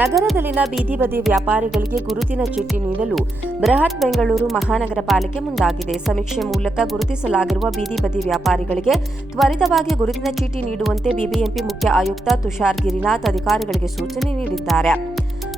ನಗರದಲ್ಲಿನ ಬೀದಿ ಬದಿ ವ್ಯಾಪಾರಿಗಳಿಗೆ ಗುರುತಿನ ಚೀಟಿ ನೀಡಲು ಬೃಹತ್ ಬೆಂಗಳೂರು ಮಹಾನಗರ ಪಾಲಿಕೆ ಮುಂದಾಗಿದೆ. ಸಮೀಕ್ಷೆ ಮೂಲಕ ಗುರುತಿಸಲಾಗಿರುವ ಬೀದಿ ಬದಿ ವ್ಯಾಪಾರಿಗಳಿಗೆ ತ್ವರಿತವಾಗಿ ಗುರುತಿನ ಚೀಟಿ ನೀಡುವಂತೆ ಬಿಬಿಎಂಪಿ ಮುಖ್ಯ ಆಯುಕ್ತ ತುಷಾರ್ ಗಿರಿನಾಥ್ ಅಧಿಕಾರಿಗಳಿಗೆ ಸೂಚನೆ ನೀಡಿದ್ದಾರೆ.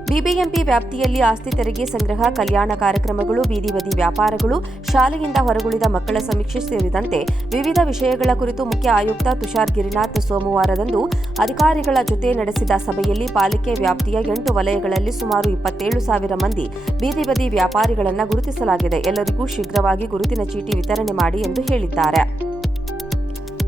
ಬಿಬಿಎಂಪಿ ವ್ಯಾಪ್ತಿಯಲ್ಲಿ ಆಸ್ತಿ ತೆರಿಗೆ ಸಂಗ್ರಹ, ಕಲ್ಯಾಣ ಕಾರ್ಯಕ್ರಮಗಳು, ಬೀದಿ ಬದಿ ವ್ಯಾಪಾರಗಳು, ಶಾಲೆಯಿಂದ ಹೊರಗುಳಿದ ಮಕ್ಕಳ ಸಮೀಕ್ಷೆ ಸೇರಿದಂತೆ ವಿವಿಧ ವಿಷಯಗಳ ಕುರಿತು ಮುಖ್ಯ ಆಯುಕ್ತ ತುಷಾರ್ ಗಿರಿನಾಥ್ ಸೋಮವಾರದಂದು ಅಧಿಕಾರಿಗಳ ಜೊತೆ ನಡೆಸಿದ ಸಭೆಯಲ್ಲಿ ಪಾಲಿಕೆ ವ್ಯಾಪ್ತಿಯ ಎಂಟು ವಲಯಗಳಲ್ಲಿ ಸುಮಾರು ಇಪ್ಪತ್ತೇಳು ಸಾವಿರ ಮಂದಿ ಬೀದಿ ಬದಿ ವ್ಯಾಪಾರಿಗಳನ್ನು ಗುರುತಿಸಲಾಗಿದೆ. ಎಲ್ಲರಿಗೂ ಶೀಘ್ರವಾಗಿ ಗುರುತಿನ ಚೀಟಿ ವಿತರಣೆ ಮಾಡಿ ಎಂದು ಹೇಳಿದ್ದಾರೆ.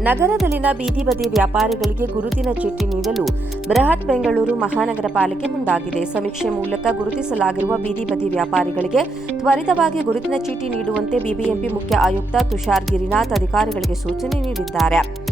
ನಗರದಲ್ಲಿನ ಬೀದಿ ಬದಿ ವ್ಯಾಪಾರಿಗಳಿಗೆ ಗುರುತಿನ ಚೀಟಿ ನೀಡಲು ಬೃಹತ್ ಬೆಂಗಳೂರು ಮಹಾನಗರ ಪಾಲಿಕೆ ಮುಂದಾಗಿದೆ. ಸಮೀಕ್ಷೆ ಮೂಲಕ ಗುರುತಿಸಲಾಗಿರುವ ಬೀದಿ ಬದಿ ವ್ಯಾಪಾರಿಗಳಿಗೆ ತ್ವರಿತವಾಗಿ ಗುರುತಿನ ಚೀಟಿ ನೀಡುವಂತೆ ಬಿಬಿಎಂಪಿ ಮುಖ್ಯ ಆಯುಕ್ತ ತುಷಾರ್ ಗಿರಿನಾಥ್ ಅಧಿಕಾರಿಗಳಿಗೆ ಸೂಚನೆ ನೀಡಿದ್ದಾರೆ.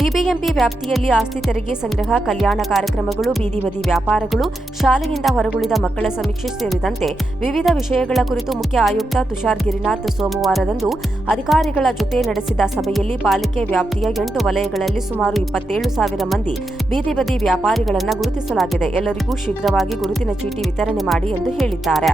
ಬಿಬಿಎಂಪಿ ವ್ಯಾಪ್ತಿಯಲ್ಲಿ ಆಸ್ತಿ ತೆರಿಗೆ ಸಂಗ್ರಹ, ಕಲ್ಯಾಣ ಕಾರ್ಯಕ್ರಮಗಳು, ಬೀದಿ ಬದಿ ವ್ಯಾಪಾರಗಳು, ಶಾಲೆಯಿಂದ ಹೊರಗುಳಿದ ಮಕ್ಕಳ ಸಮೀಕ್ಷೆ ಸೇರಿದಂತೆ ವಿವಿಧ ವಿಷಯಗಳ ಕುರಿತು ಮುಖ್ಯ ಆಯುಕ್ತ ತುಷಾರ್ ಗಿರಿನಾಥ್ ಸೋಮವಾರದಂದು ಅಧಿಕಾರಿಗಳ ಜೊತೆ ನಡೆಸಿದ ಸಭೆಯಲ್ಲಿ ಪಾಲಿಕೆ ವ್ಯಾಪ್ತಿಯ ಎಂಟು ವಲಯಗಳಲ್ಲಿ ಸುಮಾರು ಇಪ್ಪತ್ತೇಳು ಸಾವಿರ ಮಂದಿ ಬೀದಿ ಬದಿ ವ್ಯಾಪಾರಿಗಳನ್ನು ಗುರುತಿಸಲಾಗಿದೆ. ಎಲ್ಲರಿಗೂ ಶೀಘ್ರವಾಗಿ ಗುರುತಿನ ಚೀಟಿ ವಿತರಣೆ ಮಾಡಿ ಎಂದು ಹೇಳಿದ್ದಾರೆ.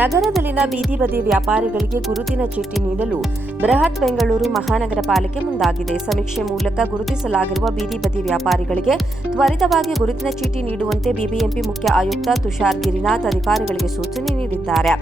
ನಗರದಲ್ಲಿನ ಬೀದಿ ಬದಿ ವ್ಯಾಪಾರಿಗಳಿಗೆ ಗುರುತಿನ ಚೀಟಿ ನೀಡಲು ಬೃಹತ್ ಬೆಂಗಳೂರು ಮಹಾನಗರ ಪಾಲಿಕೆ ಮುಂದಾಗಿದೆ. ಸಮೀಕ್ಷೆ ಮೂಲಕ ಗುರುತಿಸಲಾಗಿರುವ ಬೀದಿ ಬದಿ ವ್ಯಾಪಾರಿಗಳಿಗೆ ತ್ವರಿತವಾಗಿ ಗುರುತಿನ ಚೀಟಿ ನೀಡುವಂತೆ ಬಿಬಿಎಂಪಿ ಮುಖ್ಯ ಆಯುಕ್ತ ತುಷಾರ್ ಗಿರಿನಾಥ್ ಅಧಿಕಾರಿಗಳಿಗೆ ಸೂಚನೆ ನೀಡಿದ್ದಾರೆ.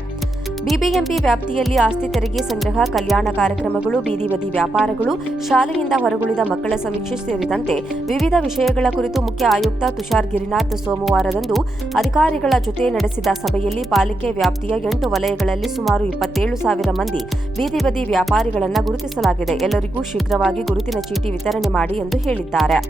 ಬಿಬಿಎಂಪಿ ವ್ಯಾಪ್ತಿಯಲ್ಲಿ ಆಸ್ತಿ ತೆರಿಗೆ ಸಂಗ್ರಹ, ಕಲ್ಯಾಣ ಕಾರ್ಯಕ್ರಮಗಳು, ಬೀದಿ ಬದಿ ವ್ಯಾಪಾರಗಳು, ಶಾಲೆಯಿಂದ ಹೊರಗುಳಿದ ಮಕ್ಕಳ ಸಮೀಕ್ಷೆ ಸೇರಿದಂತೆ ವಿವಿಧ ವಿಷಯಗಳ ಕುರಿತು ಮುಖ್ಯ ಆಯುಕ್ತ ತುಷಾರ್ ಗಿರಿನಾಥ್ ಸೋಮವಾರದಂದು ಅಧಿಕಾರಿಗಳ ಜೊತೆ ನಡೆಸಿದ ಸಭೆಯಲ್ಲಿ ಪಾಲಿಕೆ ವ್ಯಾಪ್ತಿಯ ಎಂಟು ವಲಯಗಳಲ್ಲಿ ಸುಮಾರು ಇಪ್ಪತ್ತೇಳು ಸಾವಿರ ಮಂದಿ ಬೀದಿ ಬದಿ ವ್ಯಾಪಾರಿಗಳನ್ನು ಗುರುತಿಸಲಾಗಿದೆ. ಎಲ್ಲರಿಗೂ ಶೀಘ್ರವಾಗಿ ಗುರುತಿನ ಚೀಟಿ ವಿತರಣೆ ಮಾಡಿ ಎಂದು ಹೇಳಿದ್ದಾರೆ.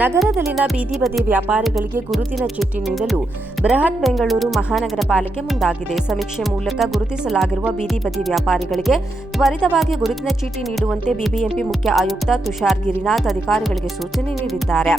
ನಗರದಲ್ಲಿನ ಬೀದಿ ಬದಿ ವ್ಯಾಪಾರಿಗಳಿಗೆ ಗುರುತಿನ ಚೀಟಿ ನೀಡಲು ಬೃಹತ್ ಬೆಂಗಳೂರು ಮಹಾನಗರ ಪಾಲಿಕೆ ಮುಂದಾಗಿದೆ. ಸಮೀಕ್ಷೆ ಮೂಲಕ ಗುರುತಿಸಲಾಗಿರುವ ಬೀದಿ ಬದಿ ವ್ಯಾಪಾರಿಗಳಿಗೆ ತ್ವರಿತವಾಗಿ ಗುರುತಿನ ಚೀಟಿ ನೀಡುವಂತೆ ಬಿಬಿಎಂಪಿ ಮುಖ್ಯ ಆಯುಕ್ತ ತುಷಾರ್ ಗಿರಿನಾಥ್ ಅಧಿಕಾರಿಗಳಿಗೆ ಸೂಚನೆ ನೀಡಿದ್ದಾರೆ.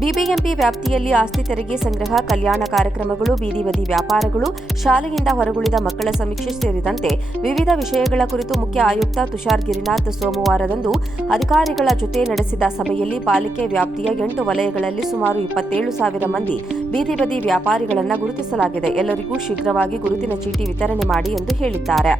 ಬಿಬಿಎಂಪಿ ವ್ಯಾಪ್ತಿಯಲ್ಲಿ ಆಸ್ತಿ ತೆರಿಗೆ ಸಂಗ್ರಹ, ಕಲ್ಯಾಣ ಕಾರ್ಯಕ್ರಮಗಳು, ಬೀದಿ ಬದಿ ವ್ಯಾಪಾರಗಳು, ಶಾಲೆಯಿಂದ ಹೊರಗುಳಿದ ಮಕ್ಕಳ ಸಮೀಕ್ಷೆ ಸೇರಿದಂತೆ ವಿವಿಧ ವಿಷಯಗಳ ಕುರಿತು ಮುಖ್ಯ ಆಯುಕ್ತ ತುಷಾರ್ ಗಿರಿನಾಥ್ ಸೋಮವಾರದಂದು ಅಧಿಕಾರಿಗಳ ಜೊತೆ ನಡೆಸಿದ ಸಭೆಯಲ್ಲಿ ಪಾಲಿಕೆ ವ್ಯಾಪ್ತಿಯ ಎಂಟು ವಲಯಗಳಲ್ಲಿ ಸುಮಾರು ಇಪ್ಪತ್ತೇಳು ಸಾವಿರ ಮಂದಿ ಬೀದಿ ಬದಿ ವ್ಯಾಪಾರಿಗಳನ್ನು ಗುರುತಿಸಲಾಗಿದೆ. ಎಲ್ಲರಿಗೂ ಶೀಘ್ರವಾಗಿ ಗುರುತಿನ ಚೀಟಿ ವಿತರಣೆ ಮಾಡಿ ಎಂದು ಹೇಳಿದ್ದಾರೆ.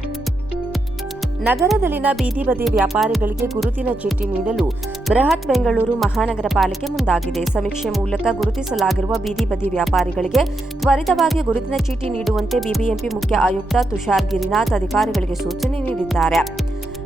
ನಗರದಲ್ಲಿನ ಬೀದಿ ಬದಿ ವ್ಯಾಪಾರಿಗಳಿಗೆ ಗುರುತಿನ ಚೀಟಿ ನೀಡಲು ಬೃಹತ್ ಬೆಂಗಳೂರು ಮಹಾನಗರ ಪಾಲಿಕೆ ಮುಂದಾಗಿದೆ. ಸಮೀಕ್ಷೆ ಮೂಲಕ ಗುರುತಿಸಲಾಗಿರುವ ಬೀದಿ ಬದಿ ವ್ಯಾಪಾರಿಗಳಿಗೆ ತ್ವರಿತವಾಗಿ ಗುರುತಿನ ಚೀಟಿ ನೀಡುವಂತೆ ಬಿಬಿಎಂಪಿ ಮುಖ್ಯ ಆಯುಕ್ತ ತುಷಾರ್ ಗಿರಿನಾಥ್ ಅಧಿಕಾರಿಗಳಿಗೆ ಸೂಚನೆ ನೀಡಿದ್ದಾರೆ.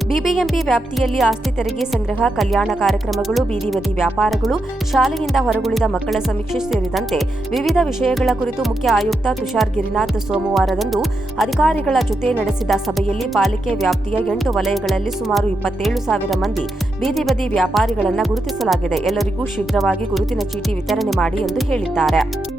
ಬಿಬಿಎಂಪಿ ವ್ಯಾಪ್ತಿಯಲ್ಲಿ ಆಸ್ತಿ ತೆರಿಗೆ ಸಂಗ್ರಹ, ಕಲ್ಯಾಣ ಕಾರ್ಯಕ್ರಮಗಳು, ಬೀದಿ ಬದಿ ವ್ಯಾಪಾರಗಳು, ಶಾಲೆಯಿಂದ ಹೊರಗುಳಿದ ಮಕ್ಕಳ ಸಮೀಕ್ಷೆ ಸೇರಿದಂತೆ ವಿವಿಧ ವಿಷಯಗಳ ಕುರಿತು ಮುಖ್ಯ ಆಯುಕ್ತ ತುಷಾರ್ ಗಿರಿನಾಥ್ ಸೋಮವಾರದಂದು ಅಧಿಕಾರಿಗಳ ಜೊತೆ ನಡೆಸಿದ ಸಭೆಯಲ್ಲಿ ಪಾಲಿಕೆ ವ್ಯಾಪ್ತಿಯ ಎಂಟು ವಲಯಗಳಲ್ಲಿ ಸುಮಾರು ಇಪ್ಪತ್ತೇಳು ಸಾವಿರ ಮಂದಿ ಬೀದಿ ಬದಿ ವ್ಯಾಪಾರಿಗಳನ್ನು ಗುರುತಿಸಲಾಗಿದೆ. ಎಲ್ಲರಿಗೂ ಶೀಘ್ರವಾಗಿ ಗುರುತಿನ ಚೀಟಿ ವಿತರಣೆ ಮಾಡಿ ಎಂದು ಹೇಳಿದ್ದಾರೆ.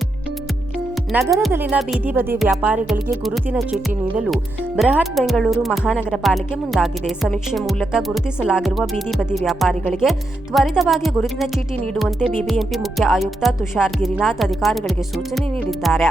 ನಗರದಲ್ಲಿನ ಬೀದಿ ಬದಿ ವ್ಯಾಪಾರಿಗಳಿಗೆ ಗುರುತಿನ ಚೀಟಿ ನೀಡಲು ಬೃಹತ್ ಬೆಂಗಳೂರು ಮಹಾನಗರ ಪಾಲಿಕೆ ಮುಂದಾಗಿದೆ. ಸಮೀಕ್ಷೆ ಮೂಲಕ ಗುರುತಿಸಲಾಗಿರುವ ಬೀದಿ ಬದಿ ವ್ಯಾಪಾರಿಗಳಿಗೆ ತ್ವರಿತವಾಗಿ ಗುರುತಿನ ಚೀಟಿ ನೀಡುವಂತೆ ಬಿಬಿಎಂಪಿ ಮುಖ್ಯ ಆಯುಕ್ತ ತುಷಾರ್ ಗಿರಿನಾಥ್ ಅಧಿಕಾರಿಗಳಿಗೆ ಸೂಚನೆ ನೀಡಿದ್ದಾರೆ.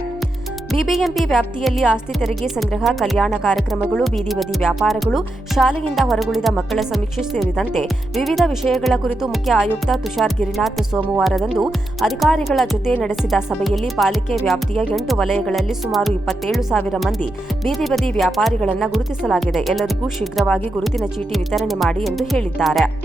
ಬಿಬಿಎಂಪಿ ವ್ಯಾಪ್ತಿಯಲ್ಲಿ ಆಸ್ತಿ ತೆರಿಗೆ ಸಂಗ್ರಹ, ಕಲ್ಯಾಣ ಕಾರ್ಯಕ್ರಮಗಳು, ಬೀದಿ ಬದಿ ವ್ಯಾಪಾರಗಳು, ಶಾಲೆಯಿಂದ ಹೊರಗುಳಿದ ಮಕ್ಕಳ ಸಮೀಕ್ಷೆ ಸೇರಿದಂತೆ ವಿವಿಧ ವಿಷಯಗಳ ಕುರಿತು ಮುಖ್ಯ ಆಯುಕ್ತ ತುಷಾರ್ ಗಿರಿನಾಥ್ ಸೋಮವಾರದಂದು ಅಧಿಕಾರಿಗಳ ಜೊತೆ ನಡೆಸಿದ ಸಭೆಯಲ್ಲಿ ಪಾಲಿಕೆ ವ್ಯಾಪ್ತಿಯ ಎಂಟು ವಲಯಗಳಲ್ಲಿ ಸುಮಾರು ಇಪ್ಪತ್ತೇಳು ಸಾವಿರ ಮಂದಿ ಬೀದಿ ಬದಿ ವ್ಯಾಪಾರಿಗಳನ್ನು ಗುರುತಿಸಲಾಗಿದೆ. ಎಲ್ಲರಿಗೂ ಶೀಘ್ರವಾಗಿ ಗುರುತಿನ ಚೀಟಿ ವಿತರಣೆ ಮಾಡಿ ಎಂದು ಹೇಳಿದ್ದಾರೆ.